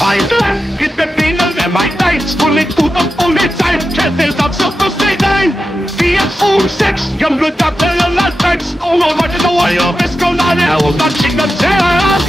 Einstein. Gib mir Pläne, wer meint eins, und Polizei, Kette, das so lustig ein. Vier, fünf, sechs, jag blundar till alla text, och någon vart det då, jag beskånade, och man känner sig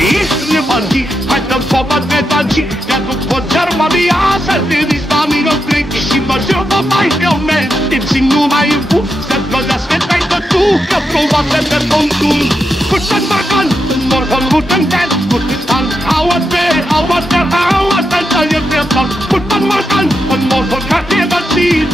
Istnie bandzi, hai tam pomat me bandzi, ja tu po Germany, a sa ti di stami no drink, și mă jur pe mai eu me, timp nu mai pu, să vă las pe tai pe tu, că prova pe pe tontul. Guten Morgen, guten Morgen, guten Tag, guten Tag, was there, how was there, how was there, tell you there, guten Morgen, guten Morgen, kann ihr das sehen?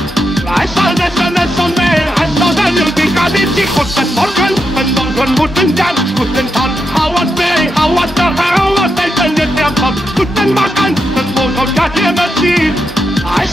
I saw the sun, the sun there, I saw the little big garbage, guten Morgen, guten Morgen, guten Tag, guten Tag, how was there, how was there, how was there, tell you there, guten Morgen, guten Morgen, kann ihr das sehen? I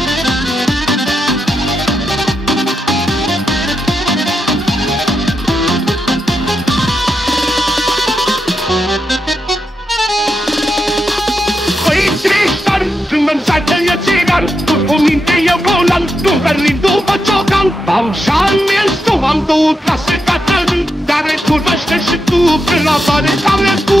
Seitenzeiger du um de Roland du Berlin după Zogang Bam Charles tu am du Klasse Katten Dar tu vește și tu prin la bare care tu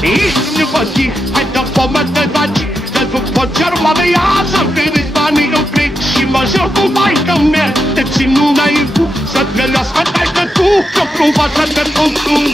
Ești nu vă zi, hai de pomă de vaci Te duc pe cerma mea să-mi priviți banii în fric Și mă jur cu maică mea, te țin numai în cu Să-ți velească taică tu, că cumva să te consum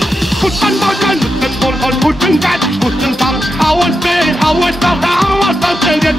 Put în bagă, nu te spun, ori put în gat Put în tam, auzi pe, auzi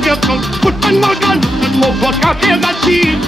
يقتل كنت المرجان المفوض كافي غسيل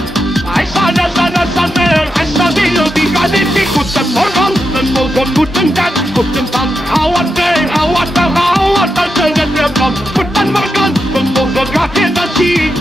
عيش على سنة سمير عيش بيو بيك عدتي كنت المرجان المفوض كنت انتك كنت انتك عوضتي عوضتي عوضتي سنة يقتل كنت المرجان المفوض كافي غسيل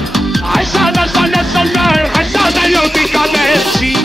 عيش على سنة سمير عيش بيو بيك عدتي